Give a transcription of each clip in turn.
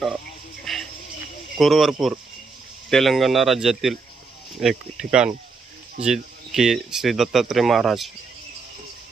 कुरवरपूर कोरवरपूर तेलंगणा राज्यातील एक ठिकाण जे की श्री दत्तात्रय महाराज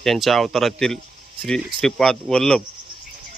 यांच्या अवतारातील श्री श्रीपाद वल्लभ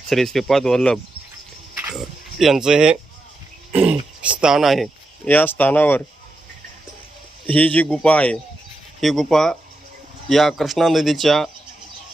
श्री श्रीपाद वल्लभ यांचं हे स्थान आहे. या स्थानावर ही जी गुफा आहे ही गुफा या कृष्णा नदीच्या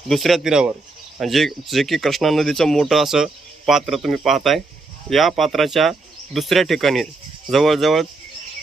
दुसऱ्या तीरावर आणि जे जे की कृष्णा नदीचं मोठं असं पात्र तुम्ही पाहताय. या पात्राच्या दुसऱ्या ठिकाणी जवळजवळ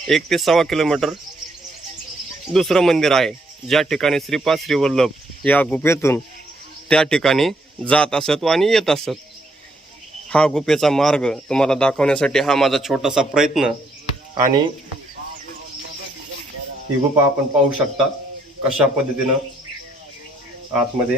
एक ते सव्वा किलोमीटर दुसरं मंदिर आहे ज्या ठिकाणी श्रीपाद श्रीवल्लभ या गुफेतून त्या ठिकाणी जात असत आणि येत असत. हा गुफेचा मार्ग तुम्हाला दाखवण्यासाठी हा माझा छोटासा प्रयत्न आणि ही गुफा आपण पाहू शकता कशा पद्धतीनं आतमध्ये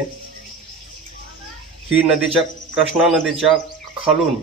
ही नदीच्या कृष्णा नदीच्या खालून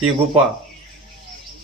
ही गुफा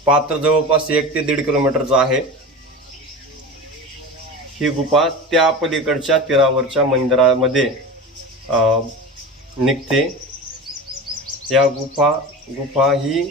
पात्र जवळपास एक ते दीड किलोमीटरचं आहे. ही गुफा त्या पलीकडच्या तीरावरच्या मंदिरामध्ये निघते. या गुफा गुफा ही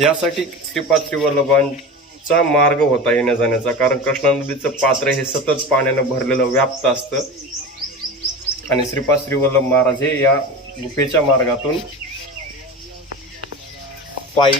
यासाठी श्रीपाद वल्लभांचा मार्ग होता येण्या जाण्याचा कारण कृष्णा नदीचं पात्र हे सतत पाण्यानं भरलेलं व्याप्त असतं. आणि श्रीपाद श्रीवल्लभ महाराज हे या गुफेच्या मार्गातून पायी.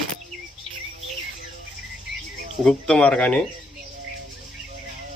गुप्त मार्गाने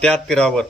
त्या तीरावर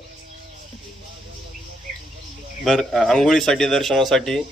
दर आंघोळीसाठी दर्शनासाठी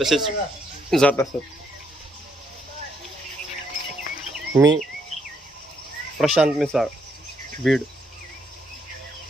तसेच जात असत. मी प्रशांत मिसाळ बीड.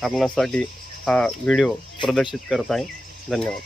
आपणासाठी हा व्हिडिओ प्रदर्शित करत आहे. धन्यवाद.